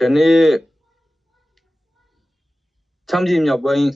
ဒီနေ့ချမ်းပြည်မြောက်ပိုင်း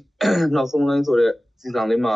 နောက်ဆုံးလိုင်းဆိုတဲ့စီစဉ်လေးမှာ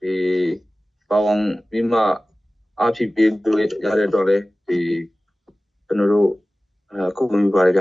ဒီပေါအောင်ပြီးမှအဖြစ်ပေးလို့ရတဲ့တော့လေဒီကျွန်တော်တို့အခုဝင်ပါရကြ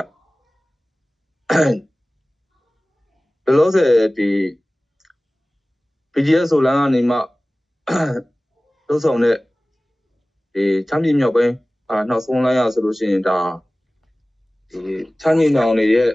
ဒီလိုဆိုဒီ PGS ဆိုလမ်းကနေမှသုံးဆောင်တဲ့ဒီချမ်းပြည်မြောက်ပိုင်းအာနောက်ဆုံးလိုင်းရဆိုလို့ရှိရင်ဒါ ဒီချမ်းပြည်နောင်တွေရဲ့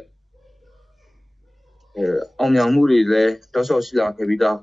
အဲအောင်မြင်မှုတွေလည်းတောက်လျှောက်ရှိလာခဲ့ပြီးသား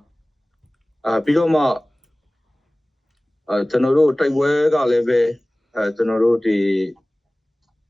အာပြီးတော့မှအဲကျွန်တော်တို့တိုက်ပွဲကလည်းပဲအဲကျွန်တော်တို့ဒီ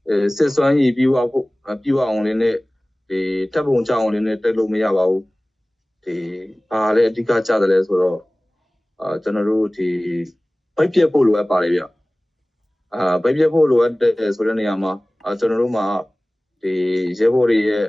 အဲစစ်စွမ်းရည်ပြီးဝဖို့ပြီးဝအောင်လေးနဲ့ဒီတပ်ပုံကြောင်လေးနဲ့တိုက်လို့မရပါဘူးဒီဘာလဲအဓိကကြတယ်လဲဆိုတော့အာကျွန်တော်တို့ဒီဘိုက်ပြက်ဖို့လိုအပ်ပါတယ်ဗျအာဘိုက်ပြက်ဖို့လိုအပ်တဲ့ဆိုတဲ့နေရာမှာ အာကျွန်တော်တို့မှာဒီရဲဘော်တွေရဲ့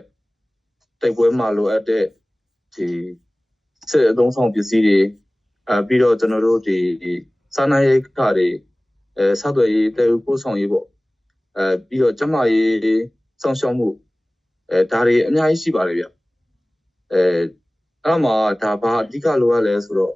တိုက်ပွဲမှာလိုအပ်တဲ့ဒီစစ်အသုံးဆောင်ပစ္စည်းတွေအာပြီးတော့ကျွန်တော်တို့ဒီစာနာရေးခါတွေအဲဆောက်သွယ်ရေးတဲဥပို့ဆောင်ရေးပေါ့အဲပြီးတော့ကျမရေးစောင့်ရှောက်မှုအဲဒါတွေအများကြီးရှိပါတယ်ဗျအဲအဲ့မှာဒါဘာအဓိကလိုရလဲဆိုတော့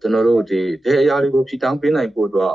ကျွန်တော်တို့ဒီတဲ့အရာတွေကိုဖြည့်တောင်းပေးနိုင်ဖို့အတွက်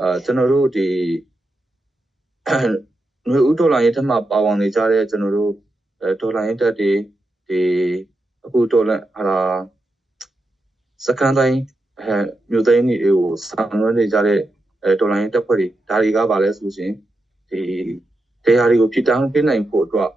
အာကျွန်တော်တို့ဒီ ຫນွေဥဒေါ်လာရေးထက်မှပါဝင်နေကြတဲ့ကျွန်တော်တို့အဲဒေါ်လာရေးတက်တွေဒီအခုဒေါ်လာဟာစကန်တိုင်းအဲမြို့သိန်းတွေကိုဆောင်ရွက်နေကြတဲ့အဲဒေါ်လာရေးတက်ဖွဲ့တွေဒါတွေကပါလဲဆိုရှင်ဒီတရားတွေကိုဖြည့်တောင်းပေးနိုင်ဖို့အတွက်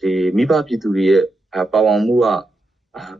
ဒီမိဘပြည်သူတွေရဲ့ပါဝင်မှုက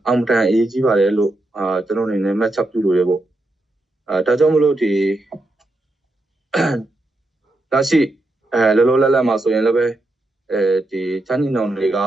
အောင်တန်အရေးကြီးပါတယ်လို့အာကျွန်တော်အနေနဲ့မှတ်ချက်ပြုလို့ရပေါ့အဲဒါကြောင့်မလို့ဒီ ဒါရှိအဲလောလောလတ်လတ်မှာဆိုရင်လည်းပဲအဲဒီချမ်းနီနောင်တွေက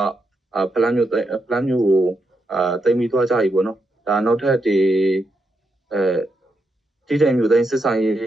အာဖလန်းမျိုးဖလန်းမျိုးကိုအာတိမ်ပြီးသွားကြပြီပေါ့နော်ဒါနောက်ထပ်ဒီအဲတိတိုင်မျိုးတိုင်းစစ်ဆိုင်ရေး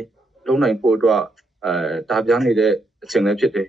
လုံးနိုင်ဖို့အတွက်အဲဒါပြနေတဲ့အချိန်လည်းဖြစ်တယ်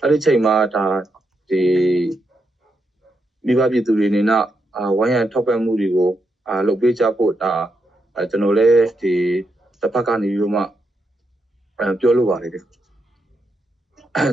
အဲ့ဒီချိန်မှာဒါဒီမိဘပြည်သူတွေနေနဲ့အာဝိုင်းရန်ထောက်ပံ့မှုတွေကိုအာလုပ်ပေးကြဖို့ဒါအဲကျွန်တော်လည်းဒီတစ်ဖက်ကနေပြီးတော့မှ အဲပြောလို့ပါတယ်တဲ့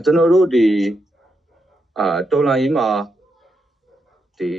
ကျွန်တော်တို့ဒီအာတော်လိုင်းရေးမှာဒီ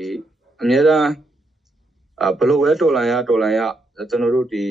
အများအားအာဘလို့ပဲတော်လိုင်းရတော်လိုင်းရကျွန်တော်တို့ဒီ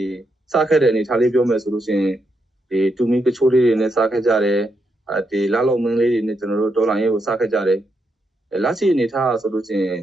စခဲ့တဲ့အနေထားလေးပြောမယ်ဆိုလို့ရှိရင်ဒီတူမီကချိုးလေးတွေနဲ့စခဲ့ကြတယ်အာဒီလာလုံးမင်းလေးတွေနဲ့ကျွန်တော်တို့တော်လိုင်းရေးကိုစခဲ့ကြတယ်လက်ရှိအနေထားဆိုလို့ရှိရင်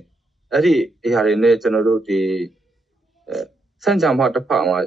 အဲ့ဒီအရာတွေနဲ့ကျွန်တော်တို့ဒီဆန့်ကျင်ဘက်တစ်ဖက်မှာ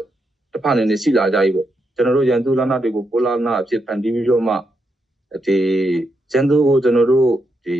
တစ်ဖက်နေနေရှိလာကြပြီပေါ့ ကျွန်တော်တို့ရန်သူလနာတွေကိုပိုလာနာအဖြစ်ဖန်တီးပြီးတော့မှဒီရန်သူကိုကျွန်တော်တို့ဒီ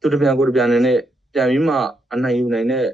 သူတပြန်ကိုတပြန်နေနဲ့ပြန်ပြီးမှအနိုင်ယူနိုင်တဲ့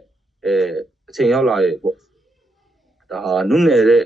အဲအချိန်ရောက်လာရဲ့ပေါ့ဒါဟာနုနယ်တဲ့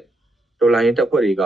ဒေါ်လာရင်းတက်ဖွဲ့တွေက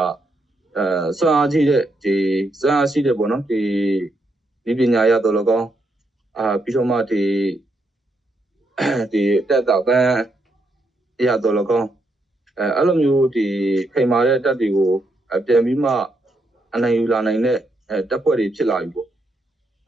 အဲစွမ်းအားကြီးတဲ့ဒီစွမ်းအားရှိတဲ့ပေါ့နော်ဒီဒီပညာရတော့လကောင်းအာပြီးတော့မှဒီဒီတက်တော့ကန်းရတော့လကောင်း အဲအဲ့လိုမျိုးဒီခိန်မာတဲ့တက်တွေကိုပြန်ပြီးမှအနိုင်ယူလာနိုင်တဲ့အဲတက်ဖွဲ့တွေဖြစ်လာပြီပေါ့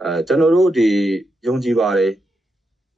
အဲကျွန်တော်တို့ဒီယုံကြည်ပါတယ်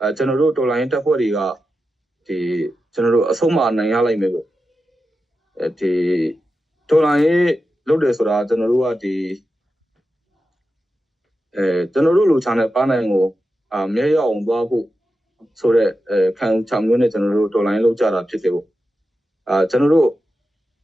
အဲကျွန်တော်တို့တော်လိုင်းတက်ဖွဲ့တွေကဒီကျွန်တော်တို့အဆုံးမနိုင်ရလိုက်မယ်ပေါ့အဲဒီတော်လိုင်းလုပ်တယ်ဆိုတာကျွန်တော်တို့ကဒီအဲကျွန်တော်တို့လိုချာတဲ့ပန်းနိုင်ကိုအာမြဲရအောင်သွားဖို့ဆိုတော့အဲခံချမျိုးနဲ့ကျွန်တော်တို့တော်လိုင်းလုပ်ကြတာဖြစ်တယ်ပေါ့ အာကျွန်တော်တို့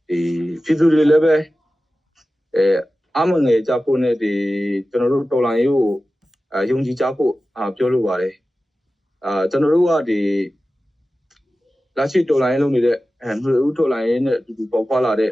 ဒီပြည်သူတွေလည်းပဲအဲအမငယ်ကြဖို့နဲ့ဒီကျွန်တော်တို့တော်လိုင်းရေးကိုအာယုံကြည်ကြဖို့အာပြောလိုပါတယ်အာကျွန်တော်တို့ကဒီလက်ရှိတော်လိုင်းရေးလုပ်နေတဲ့အဲနှွေဦးတော်လိုင်းရေးနဲ့အတူတူပေါ်ဖွာလာတဲ့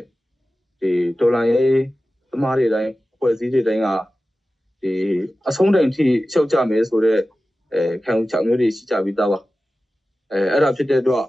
ဒီတော်လိုင်းရေးသမားတွေတိုင်းဖွဲ့စည်းတွေတိုင်းကဒီအဆုံးတိုင်ထိရှောက်ကြမယ်ဆိုတော့အဲခံယူချက်မျိုးတွေရှိကြပြီးသားပါအဲအဲ့ဒါဖြစ်တဲ့အတွက်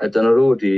အဲကျွန်တော်တို့ဒီ